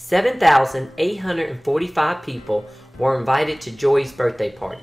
7,845 people were invited to Joy's birthday party.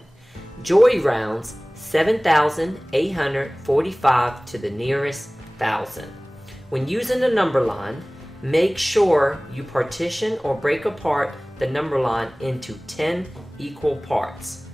Joy rounds 7,845 to the nearest thousand. When using the number line, make sure you partition or break apart the number line into 10 equal parts.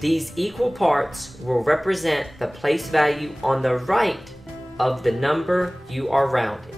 These equal parts will represent the place value on the right of the number you are rounding.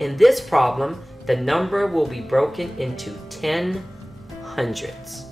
In this problem, the number will be broken into 10 hundredths.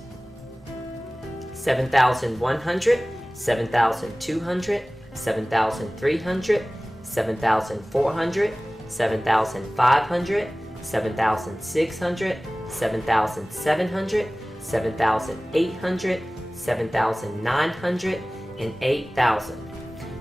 7,100, 7,200, 7,300, 7,400, 7,500, 7,600, 7,700, 7,800, 7,900, and 8,000.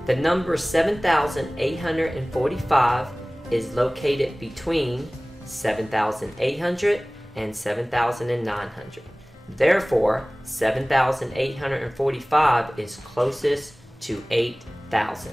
The number 7,845 is located between 7,800 and 7,900. Therefore, 7,845 is closest to 8,000.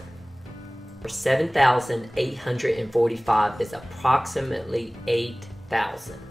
7,845 is approximately 8,000.